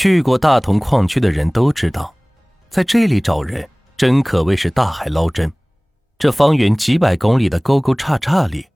去过大同矿区的人都知道，在这里找人真可谓是大海捞针。这方圆几百公里的沟沟叉叉里，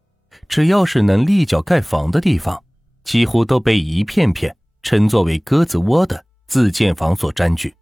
只要是能立脚盖房的地方，几乎都被一片片称作为鸽子窝的自建房所占据。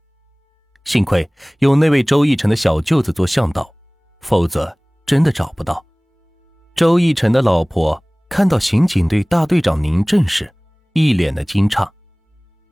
幸亏有那位周义成的小舅子做向导，否则真的找不到。周义成的老婆看到刑警队大队长宁震时，一脸的惊诧，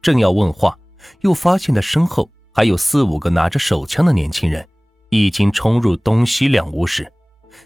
正要问话，又发现他身后还有四五个拿着手枪的年轻人。已经冲入东西两屋时，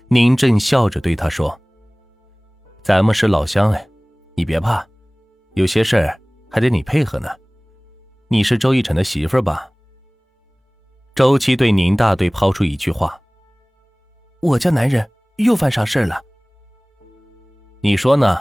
宁震笑着对他说：“咱们是老乡哎，你别怕，有些事儿还得你配合呢。你是周一晨的媳妇吧？”周七对宁大队抛出一句话：“我家男人又犯啥事了？”你说呢？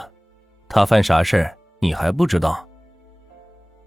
他犯啥事儿你还不知道？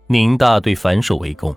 宁大队反手围攻，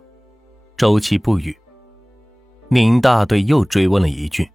周七不语。宁大队又追问了一句：“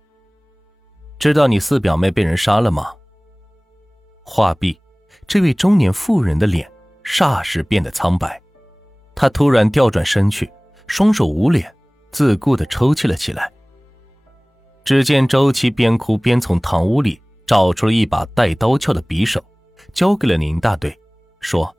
知道你四表妹被人杀了吗？”话毕，这位中年妇人的脸霎时变得苍白，她突然调转身去，双手捂脸，自顾地抽泣了起来。只见周七边哭边从堂屋里找出了一把带刀鞘的匕首，交给了宁大队，说：“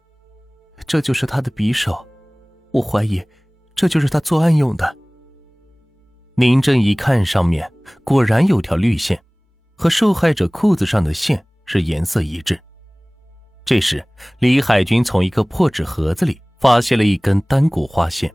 这就是他的匕首，我怀疑这就是他作案用的。”宁正一看，上面果然有条绿线，和受害者裤子上的线是颜色一致。这时，李海军从一个破纸盒子里发现了一根单股花线，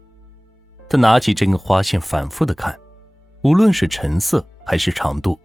他拿起这根花线，反复的看，无论是成色还是长度，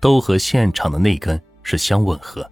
都和现场的那根是相吻合。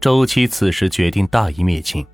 周七此时决定大义灭亲，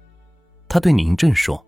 他对宁正说：“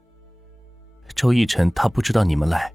周奕晨他不知道你们来，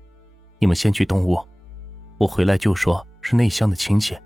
你们先去东屋。”我回来就说是内乡的亲戚，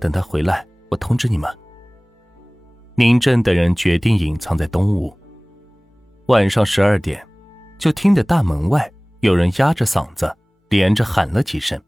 等他回来，我通知你们。宁震等人决定隐藏在东屋。晚上十二点，就听得大门外有人压着嗓子，连着喊了几声。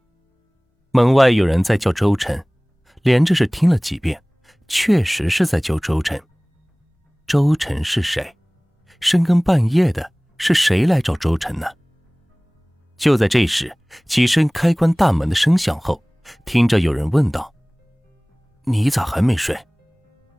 门外有人在叫周晨，连着是听了几遍，确实是在叫周晨。周晨是谁？深更半夜的，是谁来找周晨呢？就在这时，几声开关大门的声响后，听着有人问道：“你咋还没睡？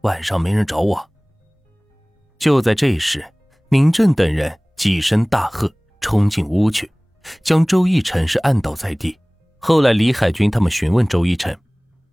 晚上没人找我？”就在这时，宁震等人几声大喝，冲进屋去，将周义成是按倒在地。后来李海军他们询问周义成，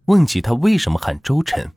问起他为什么喊周晨，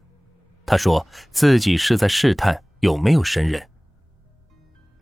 他说自己是在试探有没有生人。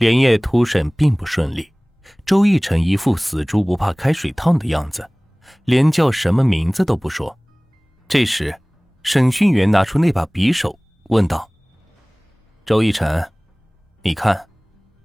连夜突审并不顺利。周义成一副死猪不怕开水烫的样子，连叫什么名字都不说。这时，审讯员拿出那把匕首，问道：“周义成，你看，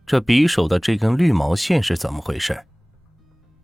这匕首的这根绿毛线是怎么回事？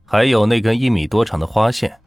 还有那根一米多长的花线。”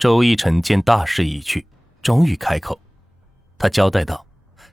周义成见大势已去，终于开口，他交代道：“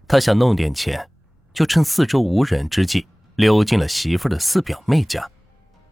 他想弄点钱，就趁四周无人之际。”溜进了媳妇的四表妹家，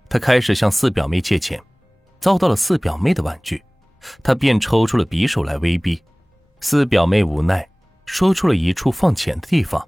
他开始向四表妹借钱，遭到了四表妹的婉拒，他便抽出了匕首来威逼。四表妹无奈，说出了一处放钱的地方，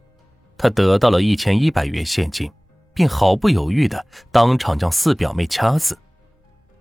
他得到了一千一百元现金，便毫不犹豫的当场将四表妹掐死。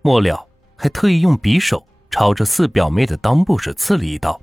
末了，还特意用匕首朝着四表妹的裆部是刺了一刀，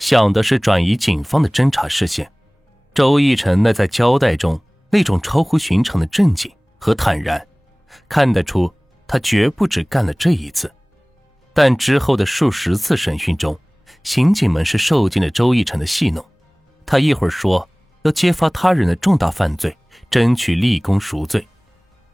想的是转移警方的侦查视线。周义成那在交代中。那种超乎寻常的镇静和坦然，看得出他绝不只干了这一次。但之后的数十次审讯中，刑警们是受尽了周义成的戏弄。他一会儿说要揭发他人的重大犯罪，争取立功赎罪；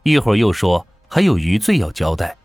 一会儿又说还有余罪要交代。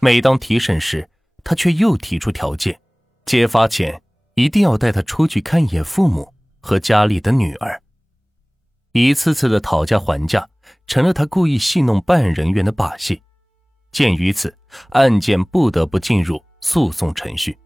每当提审时，他却又提出条件：揭发前一定要带他出去看一眼父母和家里的女儿。一次次的讨价还价，成了他故意戏弄办案人员的把戏。鉴于此，案件不得不进入诉讼程序。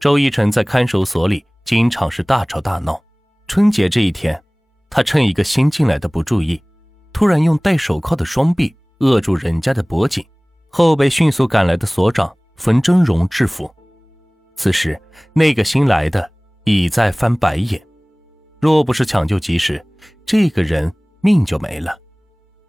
周一晨在看守所里经常是大吵大闹。春节这一天，他趁一个新进来的不注意，突然用戴手铐的双臂扼住人家的脖颈，后被迅速赶来的所长冯峥嵘制服。此时，那个新来的已在翻白眼。若不是抢救及时，这个人命就没了。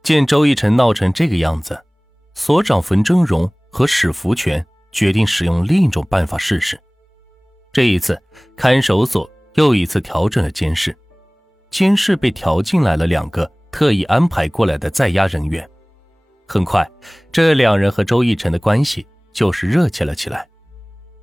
见周奕晨闹成这个样子，所长冯峥嵘和史福全决定使用另一种办法试试。这一次，看守所又一次调整了监视，监视被调进来了两个特意安排过来的在押人员。很快，这两人和周奕晨的关系就是热切了起来。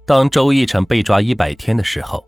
当周奕晨被抓一百天的时候，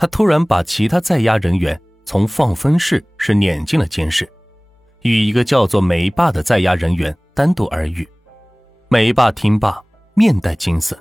他突然把其他在押人员从放风室是撵进了监室，与一个叫做梅霸的在押人员单独耳语。梅霸听罢，面带惊色，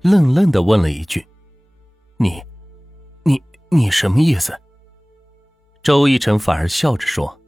愣愣地问了一句：“你，你，你什么意思？”周一晨反而笑着说：“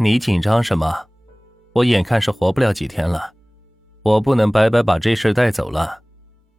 你紧张什么？我眼看是活不了几天了，我不能白白把这事带走了。”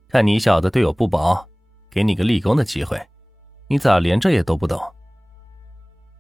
看你小子对我不薄，给你个立功的机会，你咋连这也都不懂？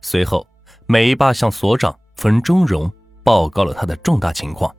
随后，梅霸向所长冯中荣报告了他的重大情况。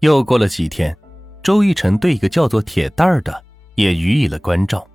又过了几天，周一晨对一个叫做铁蛋儿的也予以了关照，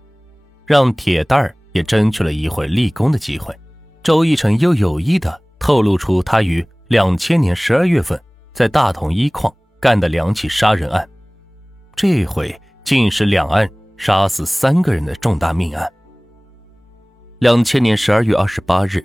让铁蛋儿也争取了一回立功的机会。周一晨又有意的透露出他于两千年十二月份在大同一矿干的两起杀人案，这回。竟是两案杀死三个人的重大命案。两千年十二月二十八日，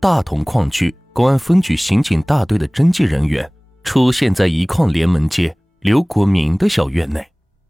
大同矿区公安分局刑警大队的侦缉人员出现在一矿联盟街刘国民的小院内，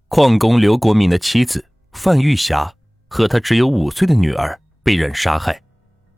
矿工刘国民的妻子范玉霞和他只有五岁的女儿被人杀害。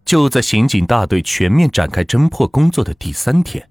就在刑警大队全面展开侦破工作的第三天，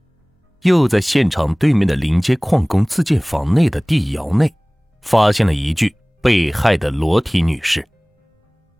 又在现场对面的临街矿工自建房内的地窑内。发现了一具被害的裸体女尸，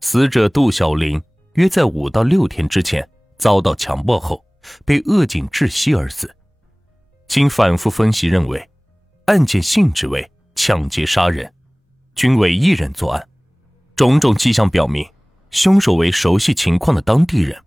死者杜小玲约在五到六天之前遭到强暴后，被扼颈窒息而死。经反复分析，认为案件性质为抢劫杀人，均为一人作案。种种迹象表明，凶手为熟悉情况的当地人，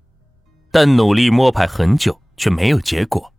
但努力摸排很久却没有结果。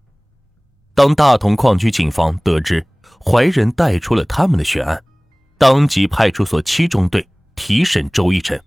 当大同矿区警方得知。怀仁带出了他们的悬案，当即派出所七中队提审周一晨。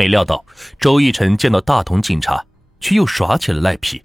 没料到周奕晨见到大同警察，却又耍起了赖皮，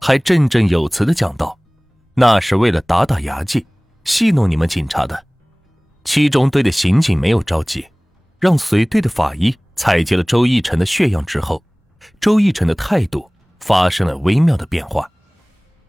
还振振有词的讲道：“那是为了打打牙祭，戏弄你们警察的。”七中队的刑警没有着急，让随队的法医采集了周奕晨的血样之后，周奕晨的态度发生了微妙的变化，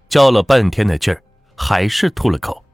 叫了半天的劲儿，还是吐了口。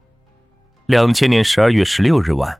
两千年十二月十六日晚，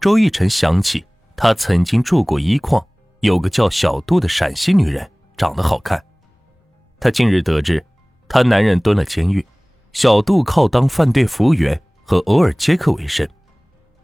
周奕晨想起他曾经住过一矿，有个叫小杜的陕西女人，长得好看。她近日得知，她男人蹲了监狱，小杜靠当饭店服务员和偶尔接客为生。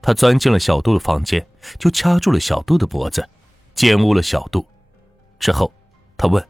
他钻进了小杜的房间，就掐住了小杜的脖子，奸污了小杜。之后，他问：“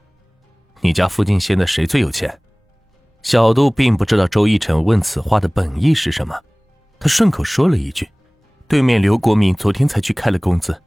你家附近现在谁最有钱？”小杜并不知道周一晨问此话的本意是什么。他顺口说了一句：“对面刘国民昨天才去开了工资。”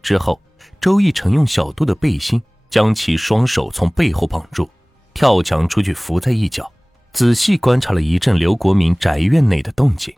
之后，周义成用小杜的背心将其双手从背后绑住，跳墙出去伏在一角，仔细观察了一阵刘国民宅院内的动静。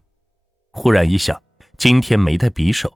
忽然一想，今天没带匕首，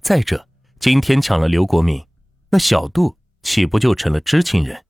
再者今天抢了刘国民，那小杜岂不就成了知情人？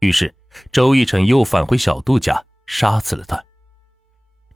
于是，周义成又返回小杜家，杀死了他。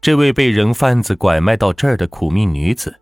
这位被人贩子拐卖到这儿的苦命女子，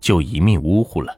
就一命呜呼了。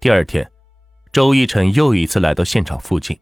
第二天，周一晨又一次来到现场附近，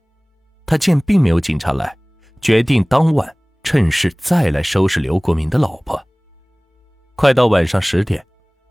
他见并没有警察来，决定当晚趁势再来收拾刘国民的老婆。快到晚上十点，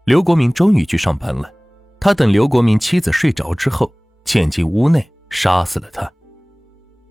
刘国民终于去上班了。他等刘国民妻子睡着之后，潜进屋内杀死了他。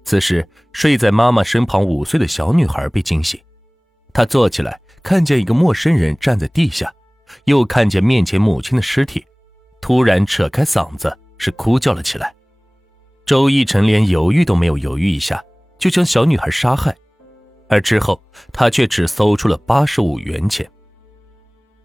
此时，睡在妈妈身旁五岁的小女孩被惊醒。他坐起来，看见一个陌生人站在地下，又看见面前母亲的尸体，突然扯开嗓子是哭叫了起来。周奕晨连犹豫都没有犹豫一下，就将小女孩杀害，而之后他却只搜出了八十五元钱。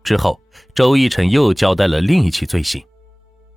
之后，周奕晨又交代了另一起罪行：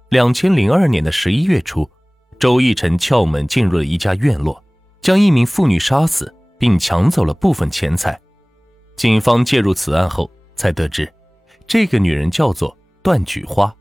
两千零二年的十一月初，周奕晨撬门进入了一家院落，将一名妇女杀死，并抢走了部分钱财。警方介入此案后，才得知，这个女人叫做段菊花，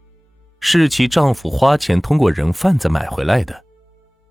是其丈夫花钱通过人贩子买回来的，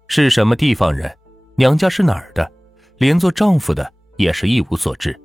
是什么地方人，娘家是哪儿的，连做丈夫的也是一无所知。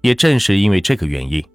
也正是因为这个原因，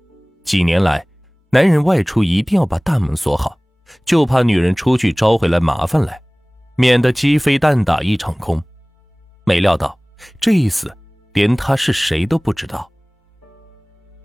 几年来，男人外出一定要把大门锁好，就怕女人出去招回来麻烦来，免得鸡飞蛋打一场空。没料到这一死，连他是谁都不知道。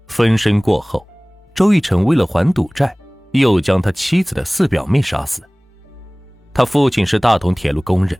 分身过后，周逸晨为了还赌债，又将他妻子的四表妹杀死。他父亲是大同铁路工人，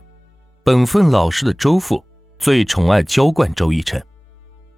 本分老实的周父最宠爱娇惯周奕晨，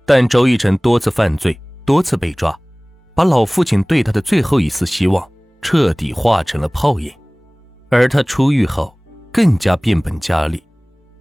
但周奕晨多次犯罪，多次被抓，把老父亲对他的最后一丝希望彻底化成了泡影。而他出狱后，更加变本加厉，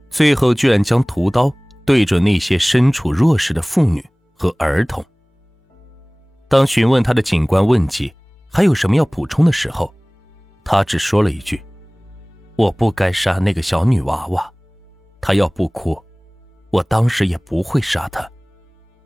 最后居然将屠刀对准那些身处弱势的妇女和儿童。当询问他的警官问及还有什么要补充的时候，他只说了一句：“我不该杀那个小女娃娃，她要不哭，我当时也不会杀她。”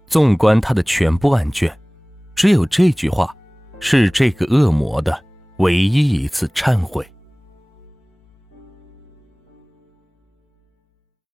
纵观他的全部案卷，只有这句话是这个恶魔的唯一一次忏悔。